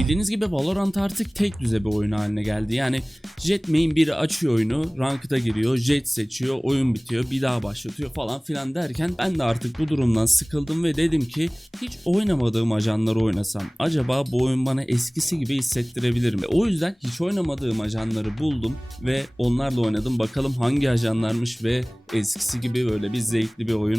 Bildiğiniz gibi Valorant artık tek düze bir oyun haline geldi. Yani Jet main biri açıyor oyunu, rankta giriyor, Jet seçiyor, oyun bitiyor, bir daha başlatıyor falan filan derken ben de artık bu durumdan sıkıldım ve dedim ki hiç oynamadığım ajanları oynasam acaba bu oyun bana eskisi gibi hissettirebilir mi? O yüzden hiç oynamadığım ajanları buldum ve onlarla oynadım. Bakalım hangi ajanlarmış ve eskisi gibi böyle bir zevkli bir oyun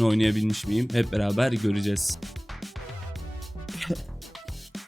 oynayabilmiş miyim? Hep beraber göreceğiz.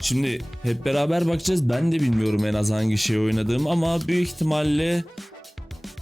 Şimdi hep beraber bakacağız. Ben de bilmiyorum en az hangi şey oynadığım ama büyük ihtimalle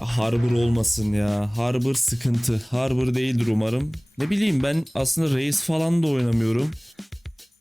Harbor olmasın ya. Harbor sıkıntı. Harbor değildir umarım. Ne bileyim ben aslında Reis falan da oynamıyorum.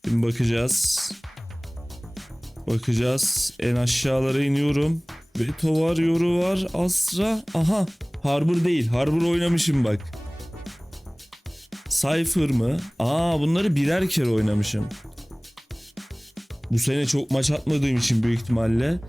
Şimdi bakacağız. Bakacağız. En aşağılara iniyorum. Beto var, Yoru var, Astra. Aha. Harbor değil. Harbor oynamışım bak. Cypher mı? Aa bunları birer kere oynamışım. Bu sene çok maç atmadığım için büyük ihtimalle.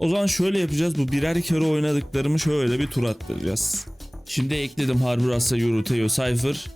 O zaman şöyle yapacağız. Bu birer kere oynadıklarımı şöyle bir tur attıracağız. Şimdi ekledim Harbor Astra, Yoru, Teo, Cypher.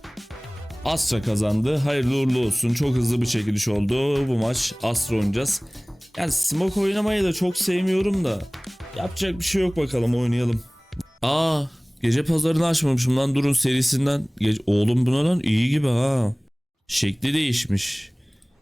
Astra kazandı. Hayırlı uğurlu olsun. Çok hızlı bir çekiliş oldu. Bu maç Astra oynayacağız. Yani smoke oynamayı da çok sevmiyorum da. Yapacak bir şey yok bakalım oynayalım. Aa gece pazarını açmamışım lan durun serisinden. Gece... Oğlum buna lan iyi gibi ha. Şekli değişmiş.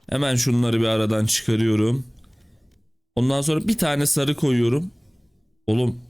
Hemen şunları bir aradan çıkarıyorum. Ondan sonra bir tane sarı koyuyorum. Oğlum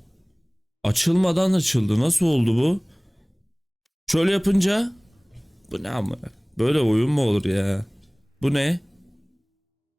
açılmadan açıldı. Nasıl oldu bu? Şöyle yapınca bu ne ama? Böyle oyun mu olur ya? Bu ne?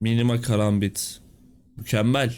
Minima karambit. Mükemmel.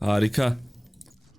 Harika.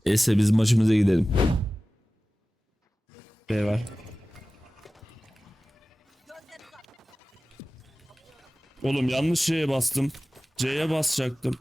Neyse biz maçımıza gidelim. B var. Oğlum yanlış şeye bastım. C'ye basacaktım.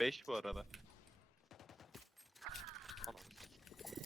5 bu arada.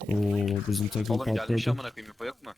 Oo bizim takım Oğlum gelmiş patladı. amına koyayım info yok mu?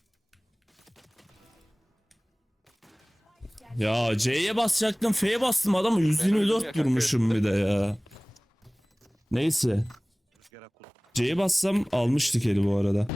Ya C'ye basacaktım F'ye bastım adamı öldüm 124 ya vurmuşum bir de ya. Neyse. C'ye bassam almıştık eli bu arada.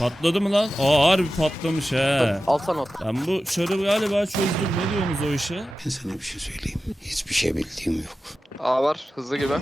Patladı mı lan? Aa harbi patlamış he. Alsana o. Ben bu şarı galiba çözdüm. Ne diyorsunuz o işe? Ben sana bir şey söyleyeyim. Hiçbir şey bildiğim yok. A var hızlı gibi.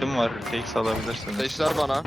Kim var? TX alabilirsin. Eşler bana.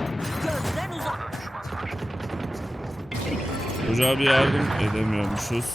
Çocuğa bir yardım edemiyormuşuz.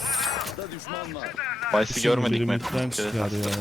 Vice'ı görmedik mi? Limitten çıkar ya.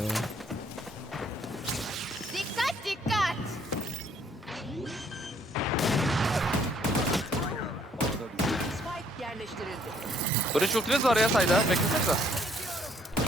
Yerleştirildi. Böyle çok ultiniz var ya sayda. Beklesenize.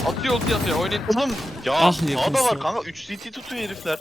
Atıyor ulti atıyor. Oynayın. Oğlum ya Ah, sağda yakınsın. var kanka 3 CT tutuyor herifler.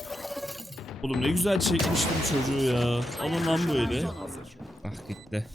Oğlum ne güzel çekmiştim çocuğu ya. Alın lan böyle. Ah gitti.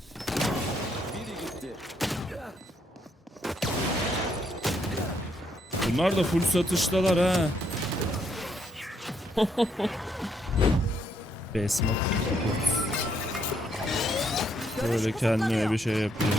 Bunlar da full satıştalar ha. B smoke. Böyle kendime bir şey yapayım.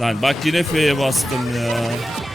Lan bak yine F'ye bastım ya.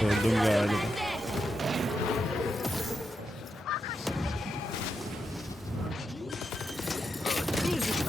Öldüm galiba.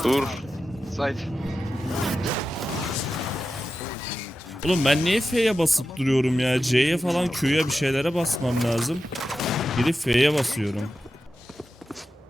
Dur. Side. Oğlum ben niye F'ye basıp duruyorum ya? C'ye falan Q'ya bir şeylere basmam lazım. Biri F'ye basıyorum.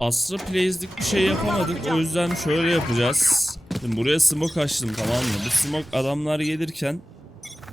Astra Plays'lik bir şey yapamadık. O yüzden şöyle yapacağız. Şimdi buraya smoke açtım tamam mı? Bu smoke adamlar gelirken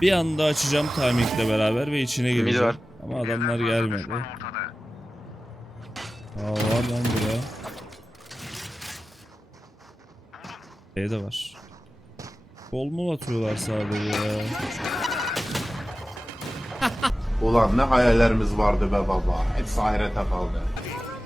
bir anda açacağım timingle beraber ve içine gireceğim. var. Ama adamlar gelmedi. Aa var lan buraya. B de var. Kol mu atıyorlar sadece ya? Ulan ne hayallerimiz vardı be baba. Hepsi hayrete kaldı.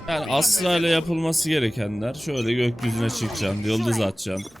Yani Astra ile yapılması gerekenler şöyle gökyüzüne çıkacaksın, yıldız atacaksın.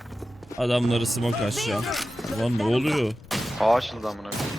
Adamları smoke açacaksın. Lan ne oluyor? A açıldı amına. koyayım.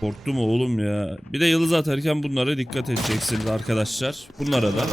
Korktum oğlum ya. Bir de yıldız atarken bunlara dikkat edeceksiniz arkadaşlar. Bunlara da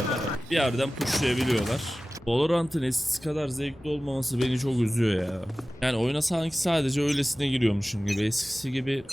bir yerden pushlayabiliyorlar. Valorant'ın eskisi kadar zevkli olmaması beni çok üzüyor ya. Yani oyuna sanki sadece öylesine giriyormuşum gibi. Eskisi gibi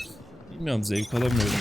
bilmiyorum zevk alamıyorum.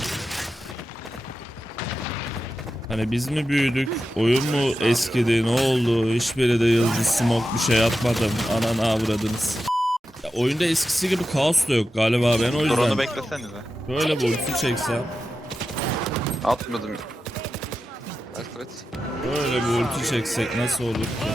Hani biz mi büyüdük? Oyun mu eskidi? Ne oldu? Hiçbiri de yıldız smoke bir şey atmadım. Ananı avradınız. Ya oyunda eskisi gibi kaos da yok galiba ben o Dur onu yüzden beklesenize. böyle ulti çeksem Atmadım. Evet. böyle bir ulti çeksek nasıl olur ki?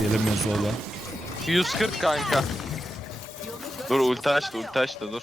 Gelemiyor sola. 140 kanka. Dur ulti açtı ulti açtı dur.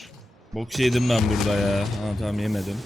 Bok yedim ben burada ya. Ha tamam yemedim.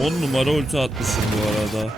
10 numara ulti atmışım bu arada.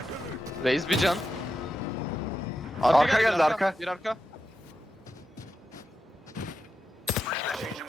Reis bir can. Arka, geldi arka. Bir arka.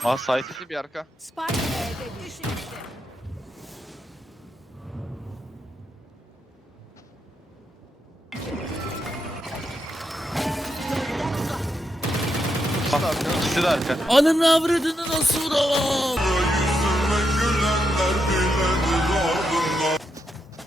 Aa site. Bir arka. Spike B'de düştü. Ah, ikisi de arka. Ananı avradını nasıl vuramam?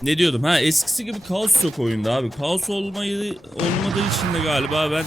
Ne diyordum ha eskisi gibi kaos yok oyunda abi. Kaos olmayı olmadığı için de galiba ben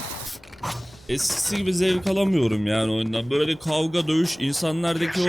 eskisi gibi zevk alamıyorum yani oyundan. Böyle kavga dövüş insanlardaki o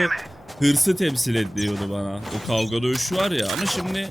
hırsı temsil ediyordu bana. O kavga dövüşü var ya ama şimdi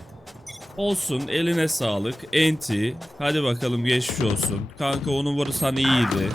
olsun eline sağlık. Enti hadi bakalım geçmiş olsun. Kanka onu vurursan iyiydi.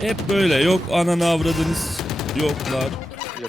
Hep böyle yok ananı avradınız yoklar.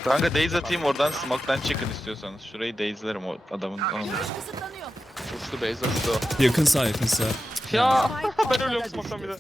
Kanka daze atayım oradan smoke'tan çıkın istiyorsanız. Şurayı daze'lerim o adamın onun. Uçtu base uçtu. Yakın sağ yakın sağ. Ya ben ölüyorum smoke'tan bir de.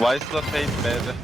Vice'la Fate B'de.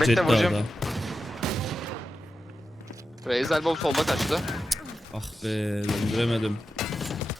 Bekle vuracağım. Reis elbow solda kaçtı. Ah be döndüremedim.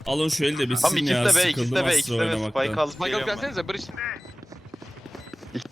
Alın şu eli de bitsin Ama ikisi ya de B, ikisi sıkıldım de B, ikisi de B. Spike oynamaktan. alıp Spike alıp geliyorum ben. gelsenize bridge.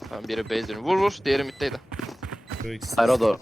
Tamam biri base dönüyor. Vur vur. Diğeri middeydi. Aerodo.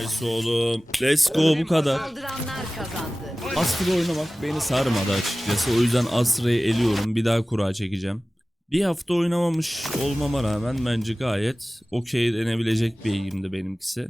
Nice oğlum. Let's go bu kadar. Saldıranlar kazandı. Astra oynamak beni sarmadı açıkçası. O yüzden Astra'yı eliyorum. Bir daha kura çekeceğim. Bir hafta oynamamış olmama rağmen bence gayet okey denebilecek bir eğimdi benimkisi.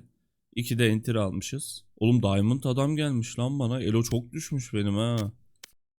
İki de enter almışız. Oğlum Diamond adam gelmiş lan bana. Elo çok düşmüş benim ha.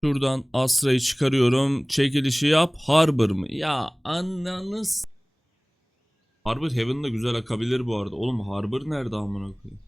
Şuradan Astra'yı çıkarıyorum. Çekilişi yap. Harbor mı? Ya ananız. Harbor Heaven'da güzel akabilir bu arada. Oğlum Harbor nerede amına koyayım?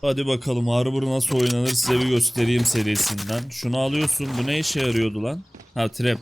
Hadi bakalım Harbor nasıl oynanır size bir göstereyim serisinden. Şunu alıyorsun. Bu ne işe yarıyordu lan? Ha trap.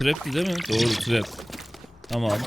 Trap'ti değil mi? Doğru trap. Tamam.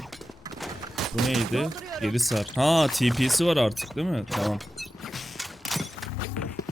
Bu neydi? Geri sar. Ha TP'si var artık değil mi? Tamam.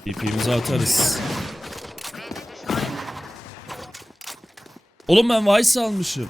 TP'mizi atarız. Oğlum ben Vice almışım.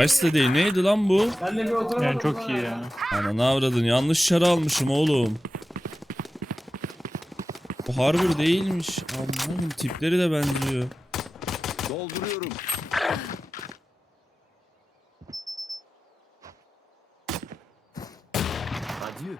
Vice de değil. Neydi lan bu? Yani çok iyi ya. Ana ne avradın yanlış şarı almışım oğlum. Bu Harbor değilmiş. Aman tipleri de benziyor. Dolduruyorum. Adieu.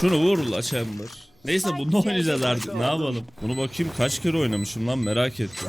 Şunu vur la Chamber. Neyse bunu oynayacağız artık ne yapalım. Bunu bakayım kaç kere oynamışım lan merak ettim.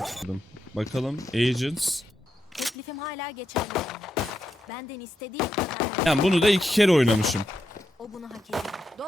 Bakalım Agents. Teklifim hala geçerli. Benden istediği kadar. Yani bunu da iki kere oynamışım. O bunu hak ediyor.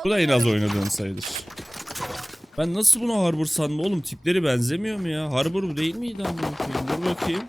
Bu da en az oynadığım sayılır. Ben nasıl bunu Harbor sandım oğlum tipleri benzemiyor mu ya? Harbor bu değil miydi amına koyayım? Dur bakayım.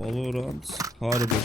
Valorant Harbor.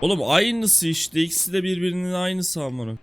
Oğlum aynısı işte ikisi de birbirinin aynısı amına.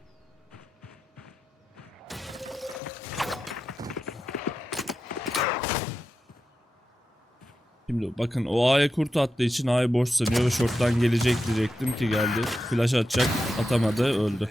Şimdi bakın o A'ya kurt attığı için A'yı boş sanıyor ve short'tan gelecek diyecektim ki geldi. Flash atacak atamadı öldü.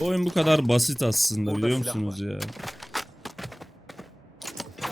Oyun bu kadar basit aslında biliyor musunuz ya?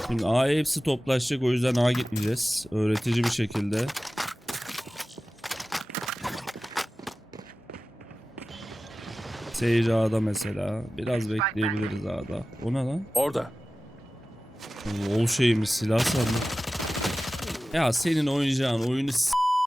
Şimdi A'ya hepsi toplaşacak o yüzden A gitmeyeceğiz. Öğretici bir şekilde. Sage A'da mesela. Biraz bekleyebiliriz A'da. O ne lan? Orada. Ol şeymiş silah sandım. Ya senin oynayacağın oyunu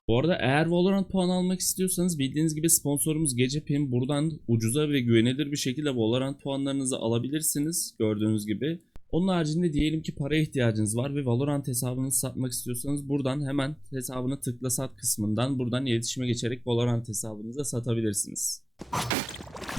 Bu arada eğer Valorant puan almak istiyorsanız bildiğiniz gibi sponsorumuz Gecepim. Buradan ucuza ve güvenilir bir şekilde Valorant puanlarınızı alabilirsiniz. Gördüğünüz gibi. Onun haricinde diyelim ki para ihtiyacınız var ve Valorant hesabınızı satmak istiyorsanız buradan hemen hesabını tıkla sat kısmından buradan iletişime geçerek Valorant hesabınıza satabilirsiniz.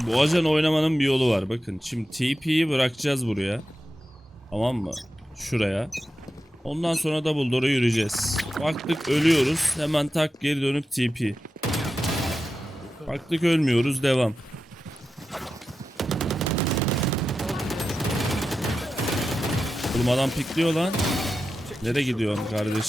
Bu ajan oynamanın bir yolu var. Bakın şimdi TP'yi bırakacağız buraya. Tamam mı? Şuraya. Ondan sonra double door'a yürüyeceğiz. Baktık ölüyoruz. Hemen tak geri dönüp TP. Baktık ölmüyoruz. Devam. Oğlum adam pikliyor lan. Nereye gidiyorsun kardeş?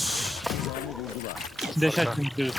Deş gidiyoruz.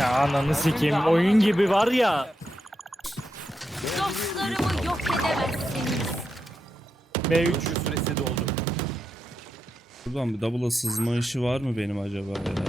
Ya ananı sikeyim. Oyun gibi var ya. Dostlarımı yok edemezsiniz. B3. Süresi doldu. Buradan bir double'a sızma işi var mı benim acaba ya?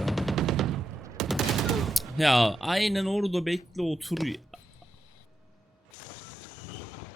Ya aynen orada bekle otur ya.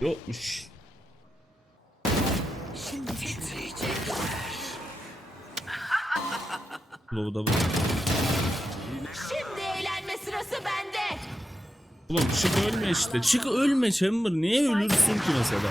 Yokmuş. Low double. Şimdi eğlenme sırası bende. Oğlum çık ölme işte. Çık ölme Chamber. Niye ölürsün ki mesela?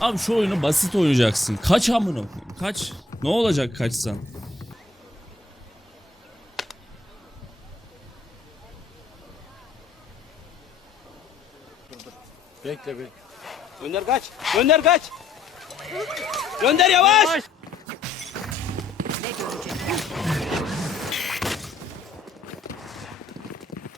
Abi şu oyunu basit oynayacaksın. Kaç amına koyayım. Kaç. Ne olacak kaçsan? Önder kaç. Önder kaç. Önder yavaş.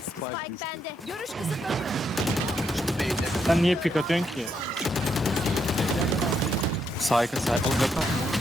Spike bende. Görüş kısıtlanıyor. Sen niye pik atıyorsun ki? Sayka sayka. Oğlum yapma.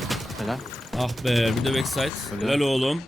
Helal. Ah be bir de backside. Helal oğlum.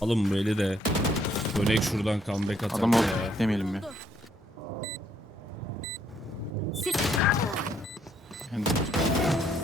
Alın eli de. Dönek şuradan comeback atar Adam ya. demeyelim mi?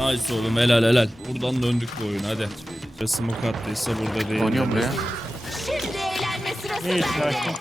Nice oğlum helal helal. Buradan döndük bu oyun hadi. Ya smoke attıysa burada değil. Oynuyorum buraya. Şimdi eğlenme sırası Ne için bende.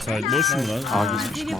Side boş mu lan? A geçmiş mi?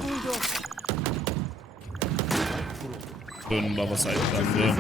Dön baba dön.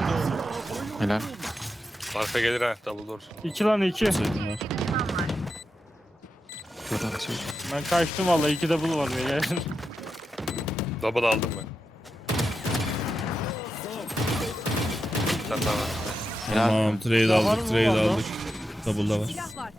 Helal. Arka gelir ha double door. 2 lan 2. Side'dan var. Şurada da şey. Ben kaçtım valla 2 double var beyler. Double aldım ben. Tane daha var. Helal. Tamam trade Ya var aldık trade valla? aldık. Double'da var. Silah var.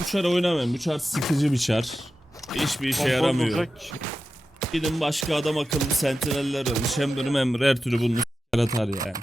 Bu çar oynamayın. Bu çar sıkıcı bir çar. Hiçbir işe yaramıyor. Bozulacak ki. Gidin başka adam akıllı sentineller alın. Chamber member her türlü bunu atar yani.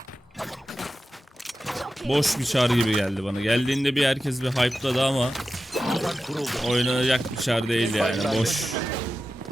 Boş bir çar gibi geldi bana. Geldiğinde bir herkes bir hype'ladı ama oynanacak bir çar değil yani. Boş.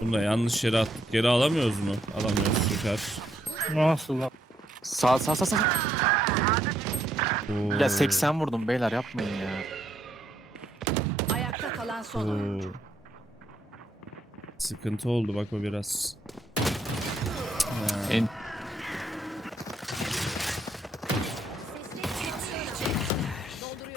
Bunu da yanlış yere attık. Geri alamıyoruz mu? Alamıyoruz süper. Nasıl lan? Sağ sağ sağ sağ. Oo. Ya 80 vurdum beyler yapmayın ya. Ayakta kalan son oyuncu. Oo. Sıkıntı oldu bak o biraz. En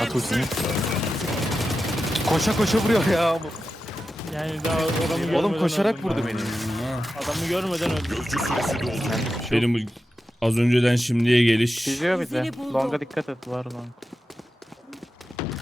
at ultini. Koşa koşa vuruyor ya. bu. Yani daha adamı görmeden Oğlum koşarak öldüm vurdu ben. beni. Adamı görmeden öldüm. Benim bu az önceden şimdiye geliş. Geliyor bir de. Longa dikkat et var long.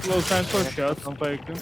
Low sen koş ya. Tampa yakın.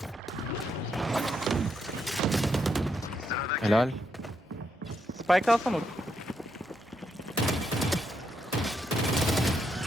Helal. Spike alsana.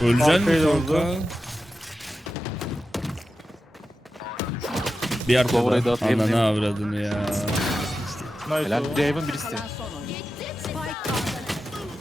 Öleceksin mi kanka? Bir arkada. Lower'ı da atayım Ananı avradını ya. Nice Helal. oğlum. Draven birisi.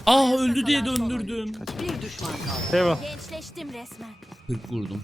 Ah öldü diye döndürdüm. bir düşman kaldı. Heaven. Gençleştim resmen. 40 vurdum.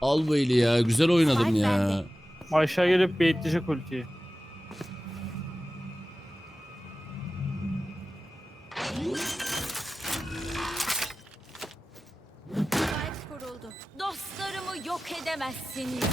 Al bu eli ya. Güzel oynadım ya. Aşağı gelip baitleyecek ultiyi. Dostlarımı yok edemezsiniz.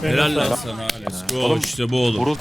Helal lan sana. Let's go. Oğlum, işte bu oğlum. Vurul.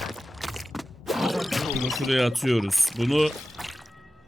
Bunu şuraya atıyoruz. Bunu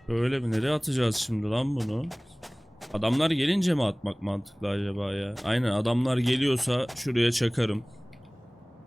böyle mi? Nereye atacağız şimdi lan bunu? Adamlar gelince mi atmak mantıklı acaba ya? Aynen adamlar geliyorsa şuraya çakarım.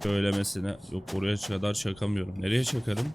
Söylemesine. Yok oraya kadar çakamıyorum. Nereye çakarım?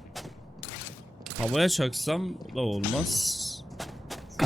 Havaya çaksam da olmaz.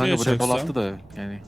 Kanka buraya attı da yani.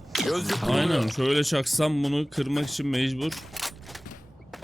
Aynen şöyle çaksam bunu kırmak için mecbur.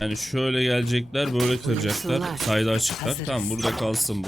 Yani şöyle gelecekler böyle kıracaklar. Sayda açıklar. Tamam burada kalsın bu.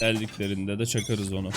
Geldiklerinde de çakarız onu.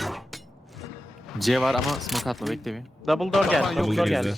C var ama smoke atma bekle bir. Double door geldi. Double Double door geldi.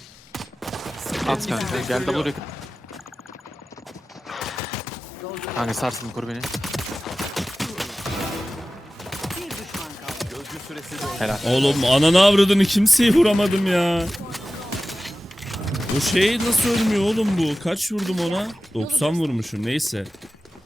At kanka gel double yakın. Kanka sarsın koru beni. Süresi doldu. Helal. Oğlum ananı avradını kimseyi vuramadım ya. O şey nasıl ölmüyor oğlum bu? Kaç vurdum ona? 90 vurmuşum neyse.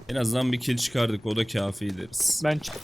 En azından bir kill çıkardık o da kafi deriz. Ben çık.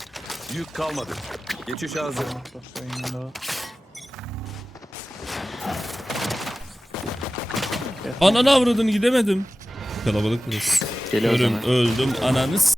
Yük kalmadı. Geçiş hazır. Ananı avradını gidemedim. Kalabalık burası. Geliyor o Ölüm zaman. öldüm ananı s-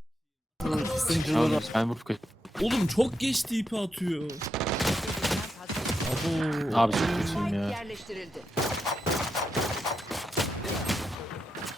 ben vurup kaç. Oğlum çok geç tipi atıyor. Abo. Abi çok kötüyüm ya. Yerleştirildi.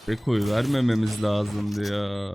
Reko'yu vermememiz lazımdı ya.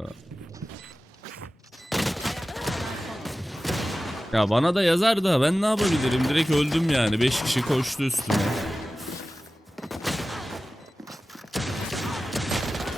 Ya bana da yazar da ben ne yapabilirim? Direkt öldüm yani. 5 kişi koştu üstüme.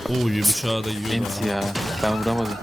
Oo bıçağı da yiyor Ent da. ya. Ben vuramadım.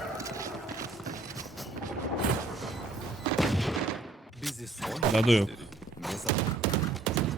Bizi son Bana da yok.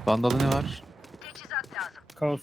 Vandalı ne var? Kaos.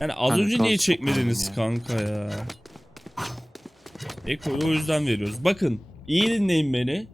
Yani az Kanka, önce kaos niye çok çekmediniz ya. kanka ya? Eko'yu o yüzden veriyoruz. Bakın iyi dinleyin beni.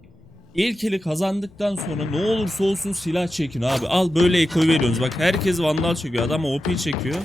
İlk eli kazandıktan sonra ne olursa olsun silah çekin abi. Al böyle Eko'yu veriyoruz. Bak herkes vandal çekiyor. Adam OP çekiyor.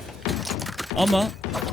Ama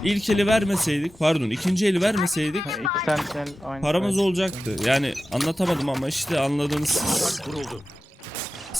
ilk eli vermeseydik pardon ikinci eli vermeseydik İki sentinel aynı. paramız olacaktı. Yani anlatamadım ama işte anladınız siz.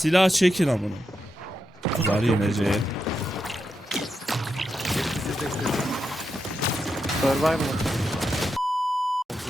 Silah çekin amına. Var yine C. Survival.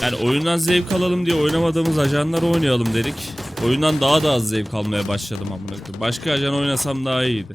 Yani oyundan zevk alalım diye oynamadığımız ajanlar oynayalım dedik. Oyundan daha da az zevk almaya başladım amına koyayım. Başka ajan oynasam daha iyiydi.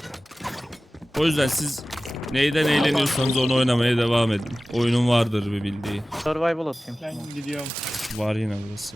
O yüzden siz neyden eğleniyorsanız onu oynamaya devam edin. Oyunun vardır bir bildiği. Survival atayım. Ben gidiyorum. Var yine burası.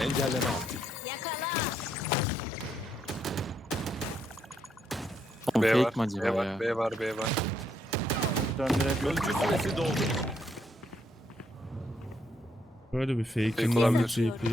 Engelleme aktif. Yakala. Oğlum B fake var. mi acaba B ya? var. B var. B var. Döndürelim. Gözcü süresi doldu. Böyle bir Fake fake'inden bir olabilir. TP.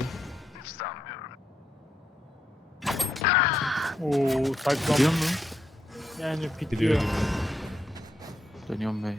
Oo, saklan. Gidiyor mu? Yani Gidiyor pitliyor. gibi. Dönüyorum bey.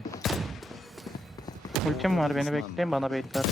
Ultim var beni bekleyin bana baitler.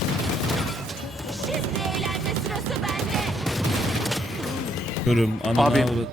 Şimdi Körüm. Ananı Abi. Dolduruyorum.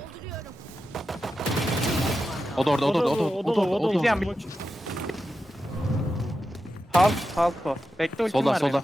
O da orada, o da orada, o da o da orada, o da orada. İzleyen bir- Halt halt o. Bekle ultim Solda, var solda.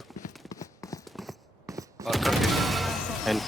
Arka bir. Nice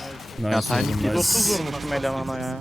Ya, oğlum, timing nice. benim. 30 vurmuşum elemana ya.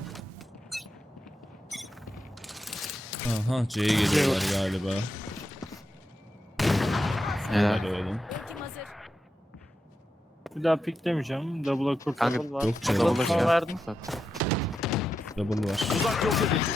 Aha C'ye geliyorlar galiba. Helal. Helal oğlum. Bir daha piklemeyeceğim. Double'a kurt. Kanka, Double var. Yok C. Double Double şey. verdim. Double var. Uzak yok edildi.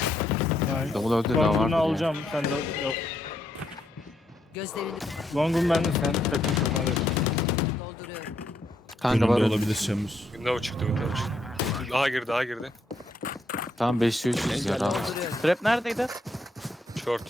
Yani. Double öldü daha var. Alacağım. Sen de yok. Gözlerini Long'un bende sen takım kurma. dolduruyorum. Kanka var. Öldü. olabilir Şamuz. Window çıktı. Window çıktı. Daha girdi. Daha girdi. Tamam 5'te 300 ya rahat. Dolduruyorum. Trap neredeydi? Short.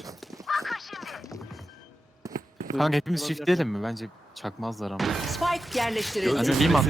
Kanka hepimiz shiftleyelim mi? Bence çakmazlar ama. Spike yerleştirildi. Önce bir mi attı?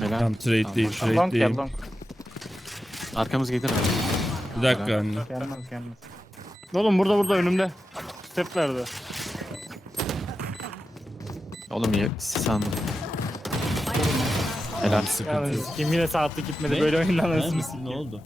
Helal. Tamam trade değil trade Long değil. gel long. Arkamız gelir mi? Bir dakika anne. Gelmez gelmez. Oğlum burada burada önümde. Steplerde. Oğlum ya sandım. Helal. Sıkıntı kim yine saatlik gitmedi Ne? böyle oyundan arasını ne oldu?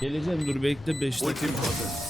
Geleceğim dur bekle 5 dakika. Ultim hazır.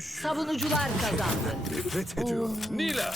Savunucular kazandı. Nefret ediyorum. Nila.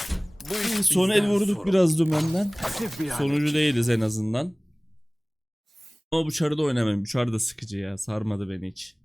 Bu iş Son el bizden vurduk sorumlu. biraz dümenden. Pasif bir Sonucu değiliz en azından. Ama bu çarı da oynamayayım. Bu çarı da sıkıcı ya. Sarmadı beni hiç.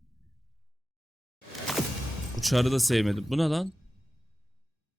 Bu çarı da sevmedim. Bu ne lan?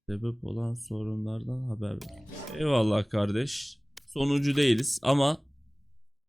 Sebep olan sorunlardan haber ver. Eyvallah kardeş. Sonucu değiliz ama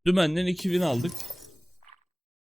dümenden 2000 aldık.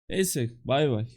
Neyse bay bay.